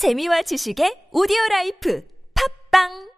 재미와 지식의 오디오 라이프. 팟빵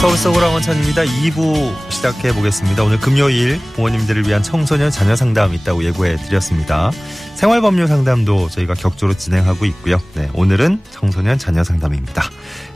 서울 서구랑 원찬입니다. 2부 시작해 보겠습니다. 오늘 금요일 부모님들을 위한 청소년 자녀 상담 있다고 예고해 드렸습니다. 생활법률 상담도 저희가 격주로 진행하고 있고요. 네, 오늘은 청소년 자녀 상담입니다.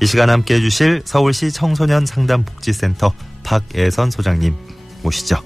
이 시간 함께 해주실 서울시 청소년 상담 복지센터 박애선 소장님 모시죠.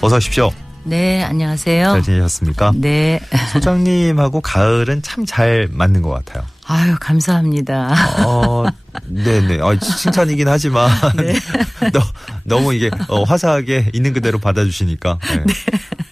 어서 오십시오. 네, 안녕하세요. 잘 지내셨습니까? 네. 소장님하고 가을은 참 잘 맞는 것 같아요. 아유, 감사합니다. 어, 네네. 어, 칭찬이긴 하지만. 네. 너, 너무 이게 어, 화사하게 있는 그대로 받아주시니까. 네.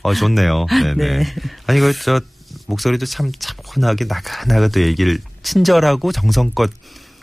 어, 좋네요. 네네. 네. 아니, 그, 저, 목소리도 참 차분하게 또 얘기를 친절하고 정성껏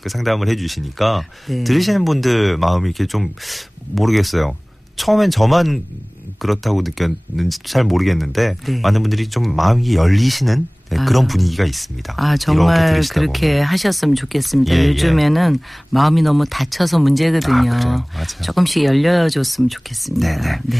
그 상담을 해 주시니까 네. 들으시는 분들 마음이 이렇게 좀 모르겠어요. 처음엔 저만 그렇다고 느꼈는지 잘 모르겠는데 네. 많은 분들이 좀 마음이 열리시는 네, 그런 아. 분위기가 있습니다. 아, 정말 그렇게 보면. 하셨으면 좋겠습니다. 예, 예. 요즘에는 마음이 너무 다쳐서 문제거든요. 아. 조금씩 열려줬으면 좋겠습니다. 네네. 네.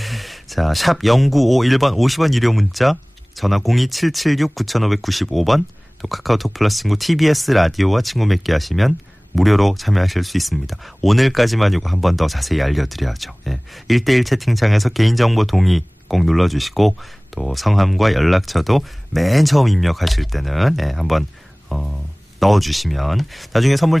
자, 샵 0951번 50원 유료 문자, 전화 02776-9595번, 또 카카오톡 플러스 친구 TBS 라디오와 친구 맺기 하시면 무료로 참여하실 수 있습니다. 오늘까지만 이거 한번 더 자세히 알려드려야죠. 예. 1대1 채팅창에서 개인정보 동의 꼭 눌러주시고 또 성함과 연락처도 맨 처음 입력하실 때는 예, 한번 어, 넣어주시면 나중에 선물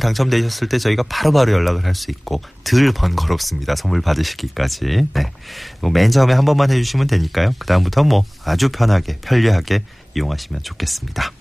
당첨되셨을 때 저희가 바로바로 연락을 할 수 있고 덜 번거롭습니다. 선물 받으시기까지. 네. 뭐맨 처음에 한 번만 해주시면 되니까요. 그 다음부터 뭐 아주 편하게 편리하게 이용하시면 좋겠습니다.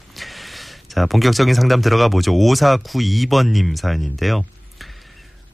자 본격적인 상담 들어가 보죠. 5492번님 사연인데요.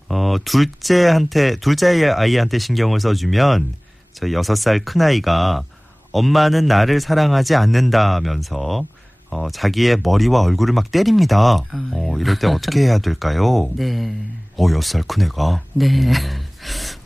어, 둘째한테, 둘째 아이한테 신경을 써주면, 저 여섯 살 큰아이가 엄마는 나를 사랑하지 않는다면서, 어, 자기의 머리와 얼굴을 막 때립니다. 어, 이럴 때 어떻게 해야 될까요? 네. 어, 여섯 살 큰애가. 네.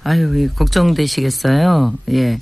아유, 이 걱정되시겠어요. 예.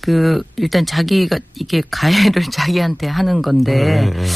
그, 일단 자기가 이게 가해를 자기한테 하는 건데, 네, 네.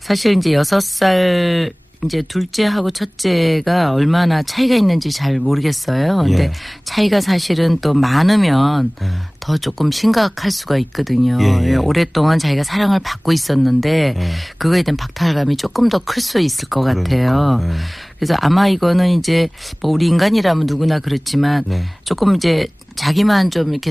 사실 이제 여섯 살 이제 둘째하고 첫째가 얼마나 차이가 있는지 잘 모르겠어요. 근데 예. 차이가 사실은 또 많으면 네. 더 조금 심각할 수가 있거든요. 예, 예. 예, 오랫동안 자기가 사랑을 받고 있었는데 예. 그거에 대한 박탈감이 조금 더 클 수 있을 것 같아요. 그러니까, 네. 그래서 아마 이거는 이제 뭐 우리 인간이라면 누구나 그렇지만 네. 조금 이제 자기만 좀 이렇게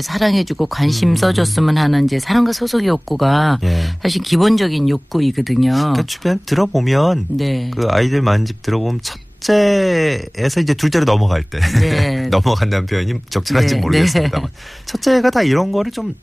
사랑해주고 관심 써줬으면 하는 이제 사랑과 소속의 욕구가 음. 예. 사실 기본적인 욕구이거든요. 그러니까 주변 들어보면, 네. 그 아이들 많은 집 들어보면 첫째에서 이제 둘째로 넘어갈 때. 네. 넘어간다는 표현이 적절한지 네, 모르겠습니다만. 첫째가 다 이런 거를 좀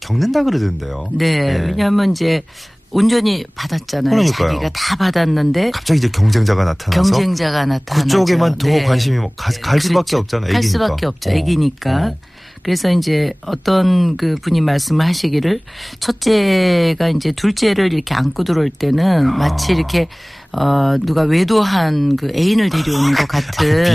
겪는다 그러던데요. 네. 예. 왜냐하면 이제 온전히 받았잖아요. 그러니까요. 자기가 다 받았는데 갑자기 이제 경쟁자가 나타나서 경쟁자가 나타나죠. 그쪽에만 더 관심이 뭐 가- 갈 수밖에 그렇죠. 없잖아요, 갈 애기니까. 수밖에 없죠. 어. 애기니까. 어. 그래서 이제 어떤 그 분이 말씀을 하시기를 첫째가 이제 둘째를 이렇게 안고 들어올 때는 아. 마치 이렇게 어 누가 외도한 그 애인을 데려오는 것 같은 아,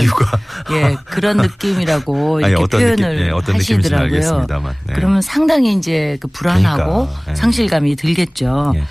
비유가. 예 그런 느낌이라고 아니, 이렇게 어떤 표현을 느낌, 예, 하시더라고요. 네. 그러면 상당히 이제 그 불안하고 그러니까, 예. 상실감이 들겠죠. 예.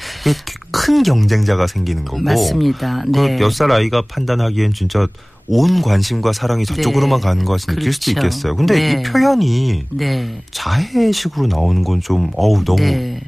큰 경쟁자가 생기는 거고. 맞습니다. 네. 그몇 살 아이가 판단하기엔 진짜 온 관심과 사랑이 저쪽으로만 네. 가는 것 같이 느낄 수도 그렇죠. 있겠어요. 근데 네. 이 표현이 네. 자해식으로 나오는 건 좀 어우 너무 네.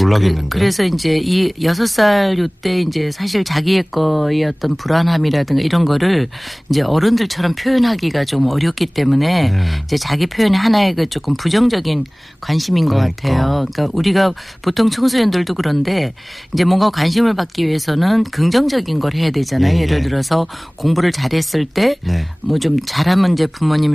놀라겠는데. 그, 래서 이제 이 여섯 살 요때 이제 사실 자기의 거의 어떤 불안함이라든가 이런 거를 이제 어른들처럼 표현하기가 좀 어렵기 때문에 네. 이제 자기 표현이 하나의 그 조금 부정적인 관심인 것 그러니까. 같아요. 그러니까 우리가 보통 청소년들도 그런데 이제 뭔가 관심을 받기 위해서는 긍정적인 걸 해야 되잖아요. 예, 예. 예를 들어서 공부를 잘했을 때 네. 뭐좀 잘하면 이제 부모님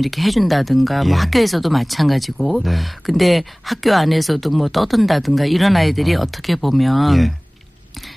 이렇게 해준다든가 뭐 예. 학교에서도 마찬가지고 네. 근데 학교 안에서도 뭐 떠든다든가 이런 아이들이 어 떻게 보면 예.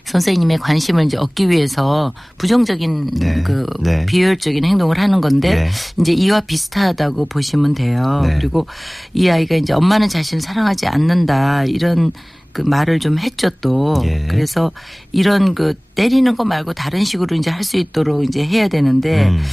선생님의 관심을 이제 얻기 위해서 부정적인 네. 그 네. 비효율적인 행동을 하는 건데 네. 이제 이와 비슷하다고 보시면 돼요. 네. 그리고 이 아이가 이제 엄마는 자신을 사랑하지 않는다 이런 그 말을 좀 했죠 또. 예. 그래서 이런 그 때리는 거 말고 다른 식으로 이제 할 수 있도록 이제 해야 되는데 음.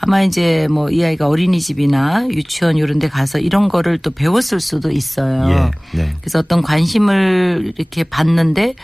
아마 이제 뭐 이 아이가 어린이집이나 유치원 이런 데 가서 이런 거를 또 배웠을 수도 있어요. 예. 네. 그래서 어떤 관심을 이렇게 받는데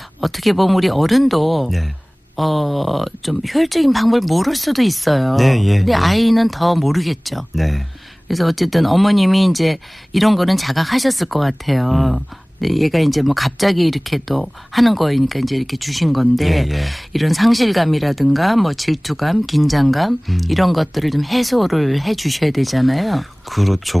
어떻게 보면 우리 어른도 네. 어, 좀 효율적인 방법을 모를 수도 있어요. 네, 예, 근데 예. 아이는 더 모르겠죠. 네. 그래서 어쨌든 어머님이 이제 이런 거는 자각하셨을 것 같아요. 음. 근데 얘가 이제 뭐 갑자기 이렇게 또 하는 거니까 이제 이렇게 주신 건데 예, 예. 이런 상실감이라든가 뭐 질투감, 긴장감 음. 이런 것들을 좀 해소를 해 주셔야 되잖아요. 그렇죠.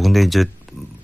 근데 이제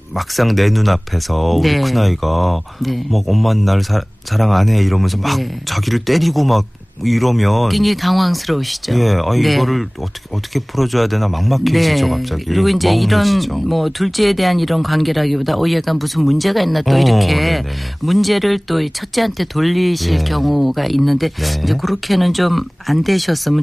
막상 내 눈앞에서 우리 네. 큰아이가 네. 막 엄마는 날 사, 사랑 안 해 이러면서 막 네. 자기를 때리고 막 이러면 굉장히 당황스러우시죠. 예, 아 네. 이거를 어떻게 어떻게 풀어줘야 되나 막막해지죠 갑자기. 그리고 이제 멍해지죠. 이런 뭐 둘째에 대한 이런 관계라기보다 어 얘가 무슨 문제가 있나 또 어, 이렇게 네네네. 문제를 또이 첫째한테 돌리실 예. 경우가 있는데 네. 이제 그렇게는 좀 안 되셨으면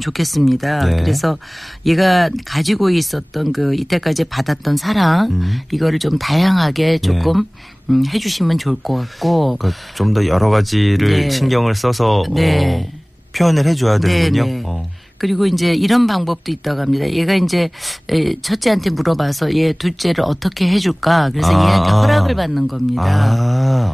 좋겠습니다. 네. 그래서 얘가 가지고 있었던 그 이때까지 받았던 사랑 음. 이거를 좀 다양하게 조금 음, 해주시면 좋을 것 같고 그러니까 좀 더 여러 가지를 네. 신경을 써서 네. 어, 표현을 해줘야 되는군요. 네, 네. 어. 그리고 이제 이런 방법도 있다고 합니다. 얘가 이제 에, 첫째한테 물어봐서 얘 둘째를 어떻게 해줄까. 그래서 아, 얘한테 아. 허락을 받는 겁니다. 아,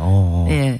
어, 어. 예.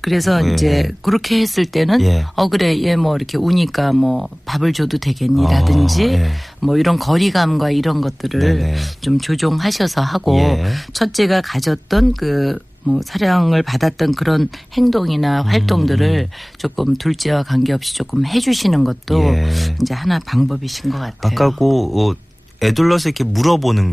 그래서 예. 이제 그렇게 했을 때는 예. 어 그래 얘 뭐 이렇게 우니까 뭐 밥을 줘도 되겠니라든지 아, 예. 뭐 이런 거리감과 이런 것들을 네네. 좀 조정하셔서 하고 예. 첫째가 가졌던 그 뭐 사랑을 받았던 그런 행동이나 활동들을 조금 둘째와 관계없이 조금 해주시는 것도 음. 예. 이제 하나 방법이신 것 같아요. 아까 그 어, 애둘러서 이렇게 물어보는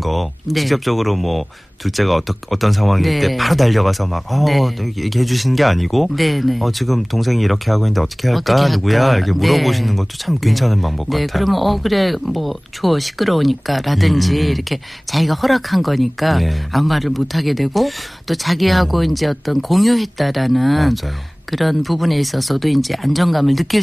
거 네. 직접적으로 뭐 둘째가 어떤 어떤 상황일 네. 때 바로 달려가서 막 어, 네. 얘기해 주시는 게 아니고 네네. 어 지금 동생이 이렇게 하고 있는데 어떻게 할까 어떻게 할까? 누구야 이렇게 네. 물어보시는 것도 참 괜찮은 방법 네, 같아요. 그러면 어 그래 뭐 줘 시끄러우니까라든지 음, 음, 음. 이렇게 자기가 허락한 거니까 네. 아무 말을 못 하게 되고 또 자기하고 이제 어떤 공유했다라는 맞아요. 그런 부분에 있어서도 이제 안정감을 느낄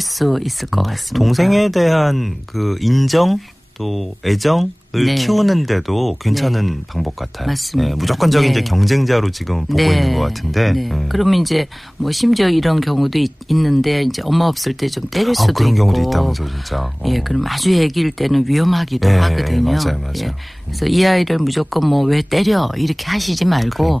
수 있을 것 같습니다. 동생에 대한 그 인정 또 애정을 네. 키우는데도 괜찮은 방법 같아요. 맞습니다. 네, 무조건적인 네. 이제 경쟁자로 지금 보고 있는 것 같은데. 네. 네. 그러면 이제 뭐 심지어 이런 경우도 있, 는데 이제 엄마 없을 때 좀 때릴 아, 수도 그런 있고. 경우도 있다면서 진짜. 어. 예, 그럼 아주 애기일 때는 위험하기도 네, 하거든요. 맞아요, 맞아요. 예. 그래서 이 아이를 무조건 뭐 왜 때려 이렇게 하시지 말고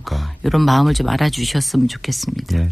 그러니까. 이런 마음을 좀 알아주셨으면 좋겠습니다. 네.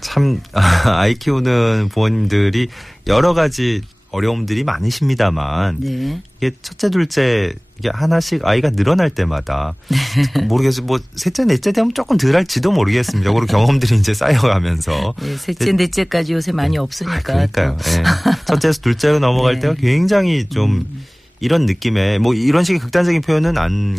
참 아이 키우는 부모님들이 여러 가지 어려움들이 많으십니다만 네. 이게 첫째 둘째 이게 하나씩 아이가 늘어날 때마다 네. 모르겠어요. 뭐 셋째 넷째 되면 조금 덜할지도 모르겠습니다. 그리고 경험들이 이제 쌓여가면서 네, 셋째, 넷째까지 요새 많이 없으니까. 아, 그러니까요. 또. 예. 첫째에서 둘째로 넘어갈 네. 때가 굉장히 좀 음. 이런 느낌의 뭐 이런 식의 극단적인 표현은 안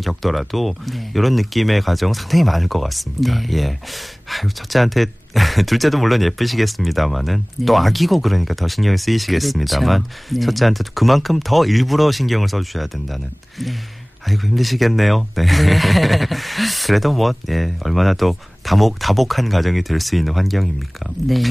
겪더라도 네. 이런 느낌의 가정 상당히 많을 것 같습니다. 네. 예. 아유, 첫째한테 둘째도 물론 예쁘시겠습니다만은 네. 또 아기고 그러니까 더 신경이 쓰이시겠습니다만 그렇죠. 네. 첫째한테도 그만큼 더 일부러 신경을 써 주셔야 된다는. 네. 아이고 힘드시겠네요. 네. 그래도 뭐 예, 얼마나 또 다복 다복한 가정이 될 수 있는 환경입니까? 네.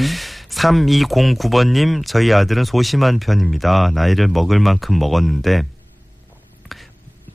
3209번 님, 저희 아들은 소심한 편입니다. 나이를 먹을 만큼 먹었는데,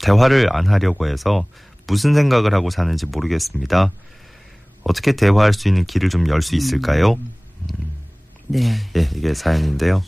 대화를 안 하려고 해서 무슨 생각을 하고 사는지 모르겠습니다. 어떻게 대화할 수 있는 길을 좀 열 수 있을까요? 네. 예, 이게 사연인데요.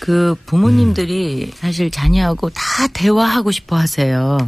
그 부모님들이 사실 자녀하고 다 대화하고 싶어 하세요.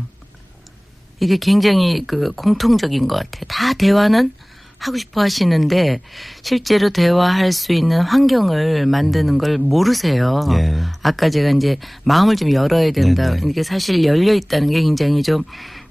이게 굉장히 그 공통적인 것 같아요. 다 대화는 하고 싶어 하시는데 실제로 대화할 수 있는 환경을 만드는 걸 모르세요. 예. 아까 제가 이제 마음을 좀 열어야 된다. 네네. 이게 사실 열려 있다는 게 굉장히 좀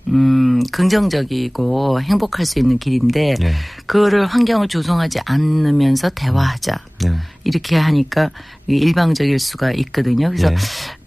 음, 긍정적이고 행복할 수 있는 길인데 예. 그거를 환경을 조성하지 않으면서 대화하자. 네. 이렇게 하니까 일방적일 수가 있거든요. 그래서 예.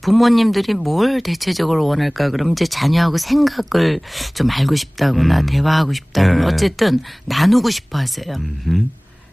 부모님들이 뭘 대체적으로 원할까 그러면 이제 자녀하고 생각을 좀 알고 싶다거나 음. 대화하고 싶다거나 예. 어쨌든 나누고 싶어 하세요. 음흠.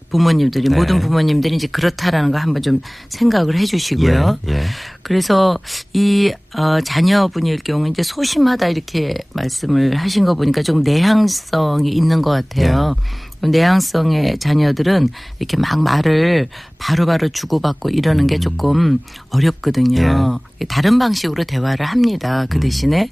부모님들이 네. 모든 부모님들이 이제 그렇다라는 거 한번 좀 생각을 해 주시고요. 예. 예. 그래서 이 어, 자녀분일 경우 이제 소심하다 이렇게 말씀을 하신 거 보니까 좀 내향성이 있는 것 같아요. 네. 내향성의 자녀들은 이렇게 막 말을 바로바로 주고받고 이러는 음. 게 조금 어렵거든요. 예. 다른 방식으로 대화를 합니다. 그 대신에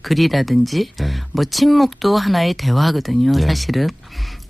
글이라든지 네. 뭐 침묵도 하나의 대화거든요. 예. 사실은.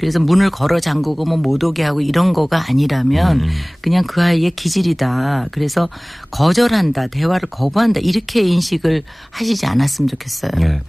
그래서 문을 걸어 잠그고 뭐 못 오게 하고 이런 거가 아니라면 음. 그냥 그 아이의 기질이다. 그래서 거절한다, 대화를 거부한다 이렇게 인식을 하시지 않았으면 좋겠어요. 예.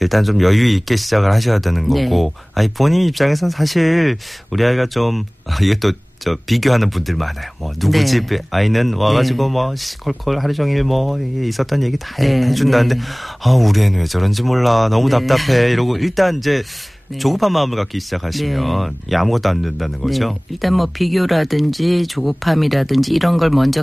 일단 좀 여유 있게 시작을 하셔야 되는 네. 거고, 아니, 본인 입장에서는 사실 우리 아이가 좀, 아, 이게 또저 비교하는 분들 많아요. 뭐 누구 네. 집 아이는 와가지고 네. 뭐 시콜콜 하루 종일 뭐 있었던 얘기 다 네, 해준다는데 네. 아 우리 애는 왜 저런지 몰라 너무 네. 답답해 이러고 일단 이제 네. 조급한 마음을 갖기 시작하시면 이 아무것도 안 된다는 거죠. 네. 일단 뭐 비교라든지 조급함이라든지 이런 걸 먼저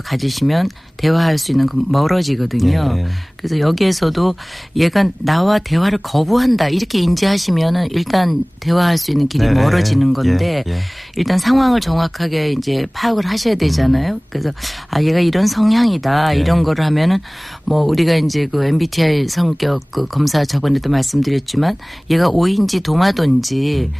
가지시면 대화할 수 있는 그 멀어지거든요. 네. 그래서 여기에서도 얘가 나와 대화를 거부한다 이렇게 인지하시면은 일단 대화할 수 있는 길이 네. 멀어지는 건데 예, 예. 일단 상황을 정확하게 이제 파악을 하셔야 되잖아요. 그래서 아 얘가 이런 성향이다 네. 이런 거를 하면은 뭐 우리가 이제 그 MBTI 성격 그 검사 저번에도 말씀드렸지만 얘가 O인지 도마 도인지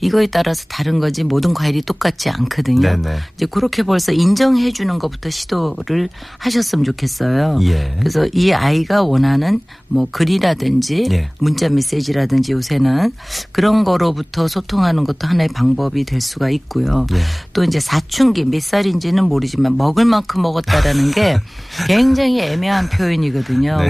이거에 따라서 다른 거지 모든 과일이 똑같지 않거든요. 음. 네네. 이제 그렇게 벌써 인정해 주는 것부터 시도를 하셨으면 좋겠어요. 예. 그래서 이 아이가 원하는 뭐 글이라든지 예. 문자 메시지라든지 요새는 그런 거로부터 소통하는 것도 하나의 방법이 될 수가 있고요. 예. 또 이제 사춘기 몇 살인지는 모르지만 먹을 만큼 먹었다라는 게 굉장히 애매한 표현이거든요. 네.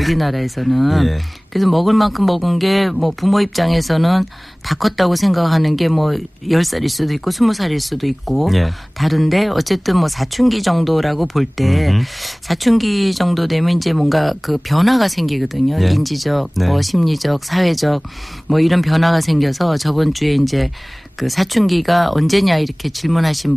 우리나라에서는. 예. 그래서 먹을 만큼 먹은 게 뭐 부모 입장에서는 다 컸다 고 생각하는 게 뭐 10살일 수도 있고 20살일 수도 있고 예. 다른데 어쨌든 뭐 사춘기 정도라고 볼 때. 사춘기 정도 되면 이제 뭔가 그 변화가 생기거든요. 예. 인지적, 네. 뭐 심리적, 사회적 뭐 이런 변화가 생겨서 저번 주에 이제 그 사춘기가 언제냐 이렇게 질문하신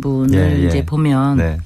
분을 예, 예. 이제 보면 네.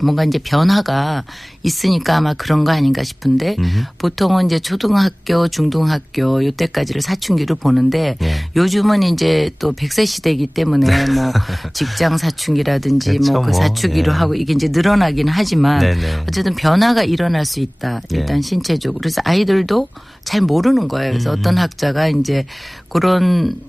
뭔가 이제 변화가 있으니까 아마 그런 거 아닌가 싶은데 음흠. 보통은 이제 초등학교, 중등학교 요때까지를 사춘기로 보는데 예. 요즘은 이제 또 100세 시대이기 때문에 뭐 직장 사춘기라든지 그렇죠, 뭐그 뭐. 사춘기로 예. 하고 이게 이제 늘어나긴 하지만 네네. 어쨌든 변화가 일어날 수 있다. 일단 예. 신체적으로. 그래서 아이들도 잘 모르는 거예요. 그래서 음. 어떤 학자가 이제 그런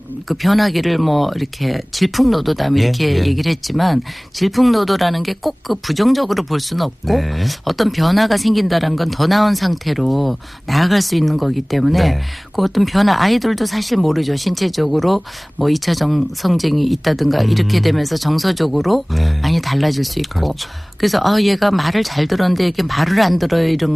그 변화기를 뭐 이렇게 질풍노도다 뭐 예, 이렇게 예. 얘기를 했지만 질풍노도라는 게 꼭 그 부정적으로 볼 수는 없고 네. 어떤 변화가 생긴다는 건 더 나은 상태로 나아갈 수 있는 거기 때문에 네. 그 어떤 변화 아이들도 사실 모르죠. 신체적으로 뭐 2차 정 성징이 있다든가 이렇게 되면서 정서적으로 음. 네. 많이 달라질 수 있고 그렇죠. 그래서 아 얘가 말을 잘 들었는데 이렇게 말을 안 들어요 이런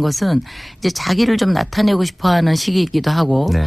것은 이제 자기를 좀 나타내고 싶어 하는 시기이기도 하고 네.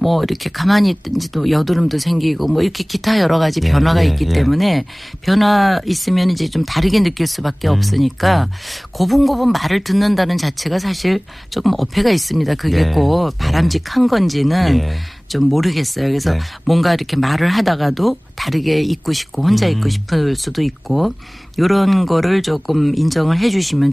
뭐 이렇게 가만히 있든지 또 여드름도 생기고 뭐 이렇게 기타 여러 가지 예, 변화가 예, 있기 예. 때문에 변화 있으면 이제 좀 다르게 느낄 음, 수밖에 없으니까 고분고분 말을 듣는다는 자체가 사실 조금 어폐가 있습니다. 그게 예, 꼭 예. 바람직한 건지는 예. 좀 모르겠어요. 그래서 네. 뭔가 이렇게 말을 하다가도 다르게 있고 싶고 혼자 음. 있고 싶을 수도 있고 이런 거를 조금 인정을 해 주시면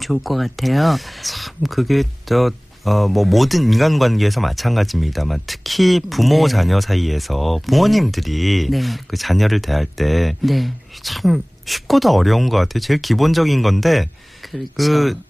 좋을 것 같아요. 참 그게 저 어, 뭐 모든 인간관계에서 마찬가지입니다만 특히 부모 네. 자녀 사이에서 부모님들이 네. 그 자녀를 대할 때 네. 참 쉽고도 어려운 것 같아요. 제일 기본적인 건데 그렇죠. 그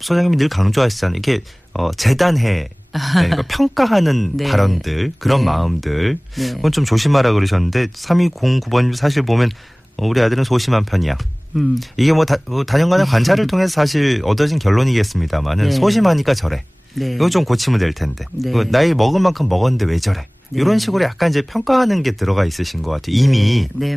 소장님이 늘 강조하시잖아요. 이게 어 재단해 그러니까 평가하는 네. 발언들 그런 네. 마음들 네. 그건 좀 조심하라 그러셨는데 3209번님 사실 보면 어, 우리 아들은 소심한 편이야. 음. 이게 뭐, 다, 뭐 단연간의 관찰을 통해서 사실 얻어진 결론이겠습니다만은 네. 소심하니까 저래. 네. 이거 좀 고치면 될 텐데. 네. 그 나이 먹은 만큼 먹었는데 왜 저래? 네. 이런 식으로 약간 이제 평가하는 게 들어가 있으신 것 같아요. 이미 네,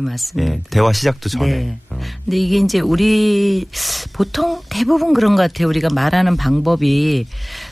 맞습니다. 예, 대화 시작도 전에. 네. 어. 근데 이게 이제 우리 보통 대부분 그런 것 같아요. 우리가 말하는 방법이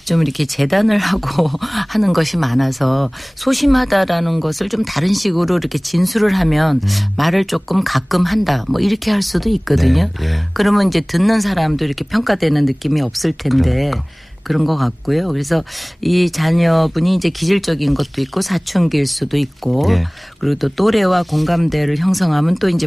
좀 이렇게 재단을 하고 하는 것이 많아서 소심하다라는 것을 좀 다른 식으로 이렇게 진술을 하면 음. 말을 조금 가끔 한다. 뭐 이렇게 할 수도 있거든요. 네, 예. 그러면 이제 듣는 사람도 이렇게 평가되는 느낌이 없을 텐데 그러니까. 그런 것 같고요. 그래서 이 자녀분이 이제 기질적인 것도 있고 사춘기일 수도 있고 예. 그리고 또 또래와 공감대를 형성하면 또 이제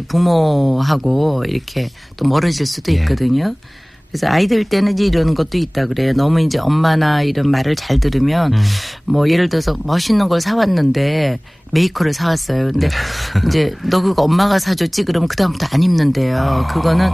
부모하고 이렇게 또 멀어질 수도 예. 있거든요. 그래서 아이들 때는 이제 이런 것도 있다 그래요. 너무 이제 엄마나 이런 말을 잘 들으면 음. 뭐 예를 들어서 멋있는 걸 사왔는데 메이커를 사왔어요. 근데 네. 이제 너 그거 엄마가 사줬지 그러면 그다음부터 안 입는데요. 그거는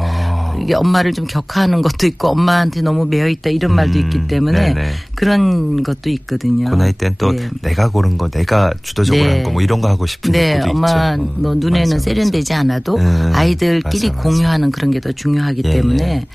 아. 이게 엄마를 좀 격하하는 것도 있고 엄마한테 너무 매여 있다 이런 말도 음, 있기 때문에 네네. 그런 것도 있거든요. 그 나이 땐또 네. 내가 고른 거, 내가 주도적으로 네. 한거뭐 이런 거 하고 싶은 네, 욕구도 엄마 있죠. 어, 너 눈에는 맞아, 세련되지 않아도 음, 아이들끼리 맞아, 맞아. 공유하는 그런 게 더 중요하기 예, 때문에 예.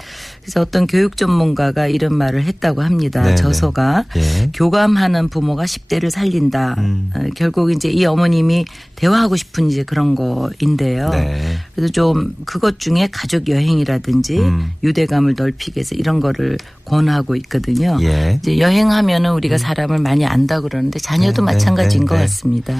그래서 어떤 교육 전문가가 이런 말을 했다고 합니다. 네, 저서가 예. 교감하는 부모가 10대를 살린다. 음. 어, 결국 이제 이 어머님이 대화하고 싶은 이제 그런 거인데요. 네. 그래서 좀 그것 중에 가족 여행이라든지 음. 유대감을 넓히기 위해서 이런 거를 권하고 있거든요. 예. 이제 여행하면은 우리가 사람을 많이 안다 그러는데 자녀도 네, 네, 마찬가지인 네, 것 네. 같습니다.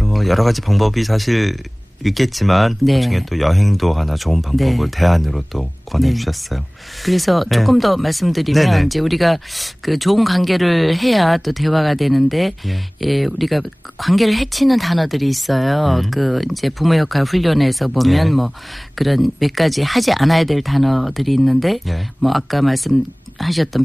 뭐 여러 가지 방법이 사실 있겠지만 네. 그중에 또 여행도 하나 좋은 방법을 네. 대안으로 또 권해 주셨어요. 그래서 네. 조금 더 말씀드리면 네네. 이제 우리가 그 좋은 관계를 해야 또 대화가 되는데 예. 예, 우리가 관계를 해치는 단어들이 있어요. 음. 그 이제 부모 역할 훈련에서 보면 예. 뭐 그런 몇 가지 하지 않아야 될 단어들이 있는데 예. 뭐 아까 말씀 하셨던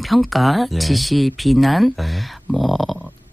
평가, 예. 지시, 비난, 네. 뭐,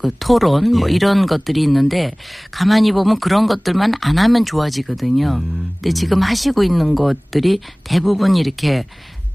그 토론, 뭐 예. 이런 것들이 있는데 가만히 보면 그런 것들만 안 하면 좋아지거든요. 음, 근데 지금 하시고 있는 것들이 대부분 이렇게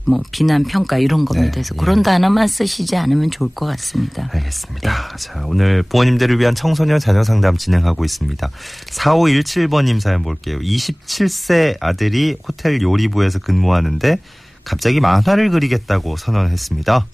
뭐 비난, 평가 이런 겁니다. 네, 그래서 예. 그런 단어만 쓰시지 않으면 좋을 것 같습니다. 알겠습니다. 자, 오늘 부모님들을 위한 청소년 자녀 상담 진행하고 있습니다. 4517번님 사연 볼게요. 27세 아들이 호텔 요리부에서 근무하는데 갑자기 만화를 그리겠다고 선언했습니다.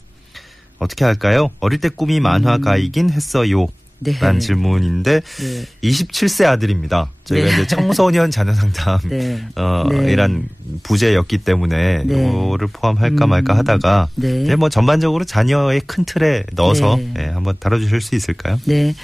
어떻게 할까요? 어릴 때 꿈이 만화가이긴 했어요. 음. 네. 라는 질문인데 네. 27세 아들입니다. 저희가 네. 이제 청소년 자녀 상담 네. 어, 네. 이란 부제였기 때문에 네. 이거를 포함할까 말까 음. 하다가 네. 이제 뭐 전반적으로 자녀의 큰 틀에 넣어서 네. 예, 한번 다뤄 주실 수 있을까요? 네.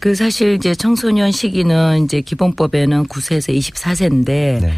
그 사실 이제 청소년 시기는 이제 기본법에는 9세에서 24세인데 네.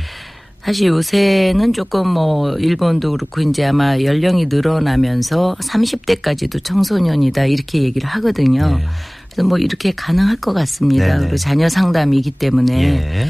사실 요새는 조금 뭐 일본도 그렇고 이제 아마 연령이 늘어나면서 30대까지도 청소년이다 이렇게 얘기를 하거든요. 예. 그래서 뭐 이렇게 가능할 것 같습니다. 네네. 그리고 자녀 상담이기 때문에 예.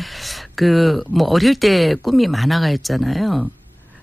그뭐 어릴 때 꿈이 만화가였잖아요.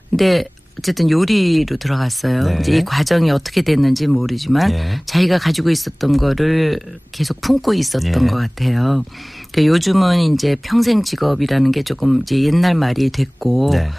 근데 어쨌든 요리로 들어갔어요. 네. 이제 이 과정이 어떻게 됐는지 모르지만 예. 자기가 가지고 있었던 거를 계속 품고 있었던 예. 것 같아요. 그러니까 요즘은 이제 평생 직업이라는 게 조금 이제 옛날 말이 됐고 네.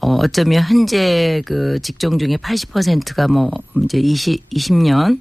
어, 어쩌면 현재 그 직종 중에 80%가 뭐 이제 20, 20년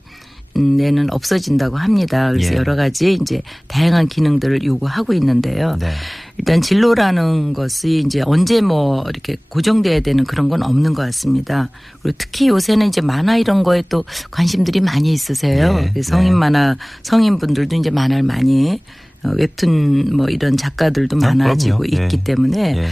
내는 없어진다고 합니다. 그래서 예. 여러 가지 이제 다양한 기능들을 요구하고 있는데요. 네. 일단 진로라는 것이 이제 언제 뭐 이렇게 고정돼야 되는 그런 건 없는 것 같습니다. 그리고 특히 요새는 이제 만화 이런 거에 또 관심들이 많이 있으세요. 예. 그래서 성인 네. 만화 성인분들도 이제 만화를 많이 어, 웹툰 뭐 이런 작가들도 아, 많아지고 그럼요. 있기 예. 때문에 예.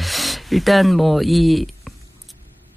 일단 뭐이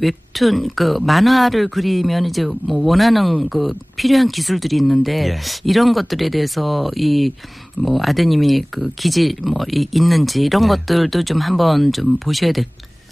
웹툰 그 만화를 그리면 이제 뭐 원하는 그 필요한 기술들이 있는데 예. 이런 것들에 대해서 이 뭐 아드님이 그 기질 뭐 이- 있는지 이런 네. 것들도 좀 한번 좀 보셔야 될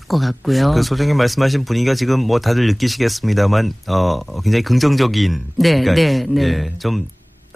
것 같고요. 그 소장님 말씀하신 분위기가 지금 뭐 다들 느끼시겠습니다만 어 굉장히 긍정적인 네, 네, 네. 예, 좀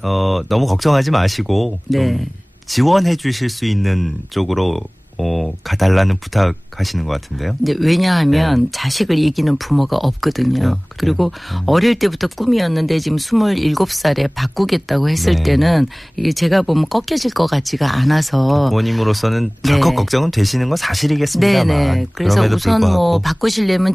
어, 너무 걱정하지 마시고 좀 네. 지원해 주실 수 있는 쪽으로 어, 가달라는 부탁하시는 것 같은데요. 이제 왜냐하면 자식을 이기는 부모가 없거든요. 네. 그리고 음. 어릴 때부터 꿈이었는데 지금 27살에 바꾸겠다고 했을 네. 때는 이게 제가 보면 꺾여질 것 같지가 않아서 부모님으로서는 네. 덜컥 걱정은 되시는 건 사실이겠습니다만 네네. 그래서 그럼에도 우선 불구하고 뭐 바꾸시려면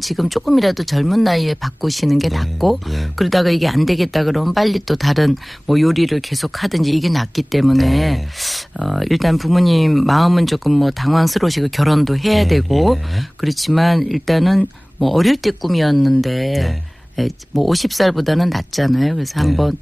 지금 조금이라도 젊은 나이에 바꾸시는 게 네, 낫고 예. 그러다가 이게 안 되겠다 그러면 빨리 또 다른 뭐 요리를 계속 하든지 이게 낫기 때문에 네. 어 일단 부모님 마음은 조금 뭐 당황 스러우시고 결혼도 해야 예, 되고 예. 그렇지만 일단은 뭐 어릴 때 꿈이었는데 예, 뭐 50살보다는 낫잖아요. 그래서 네. 한번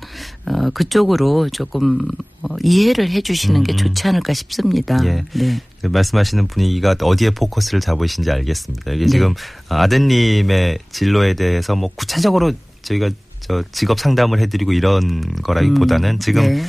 어 그쪽으로 조금 어, 이해를 해 주시는 게 음, 음. 좋지 않을까 싶습니다. 예. 네. 그 말씀하시는 분위기가 어디에 포커스를 잡으신지 알겠습니다. 이게 네. 지금 아드님의 진로에 대해서 뭐 구체적으로 저희가 저 직업 상담을 해드리고 이런 거라기보다는 음, 지금 네.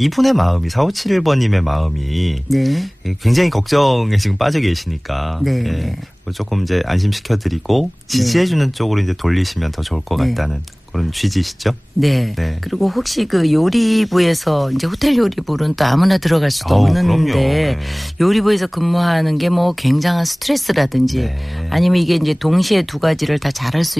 이분의 마음이 4571번님의 마음이 네. 굉장히 걱정에 지금 빠져 계시니까 네, 예, 네. 뭐 조금 이제 안심시켜드리고 지지해주는 쪽으로 이제 돌리시면 더 좋을 것 네. 같다는 그런 취지시죠? 네. 네. 그리고 혹시 그 요리부에서 이제 호텔 요리부는 또 아무나 들어갈 수도 어우, 없는데. 네. 요리부에서 근무하는 게 뭐 굉장한 스트레스라든지 네. 아니면 이게 이제 동시에 두 가지를 다 잘할 수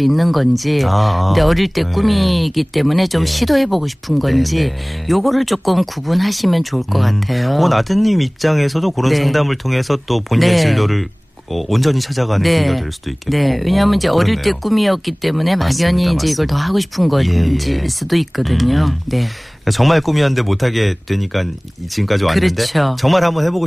있는 건지 아, 아. 근데 어릴 때 네. 꿈이기 때문에 좀 예. 시도해 보고 싶은 건지 네, 네. 요거를 조금 구분하시면 좋을 것 음, 같아요. 그건 아드님 입장에서도 그런 네. 상담을 통해서 또 본인의 네. 진로를 어, 온전히 찾아가는 네. 계기가 될 수도 있겠고. 네, 왜냐하면 이제 어, 어릴 때 그렇네요. 꿈이었기 때문에 막연히 맞습니다, 이제 이걸 더 맞습니다. 하고 싶은 건지 예, 예. 수도 있거든요. 음. 네. 정말 꿈이었는데 못하게 되니까 이- 지금까지 왔는데 그렇죠. 정말 한번 해보고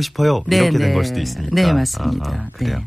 싶어요. 네, 이렇게 된 네. 걸 수도 있으니까. 네, 맞습니다. 아, 아, 그래요. 네.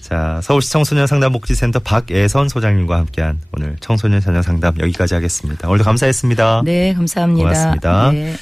자, 서울시 청소년 상담 복지센터 박애선 소장님과 함께한 오늘 청소년 자녀 상담 여기까지 하겠습니다. 오늘도 감사했습니다. 네, 감사합니다. 고맙습니다. 네.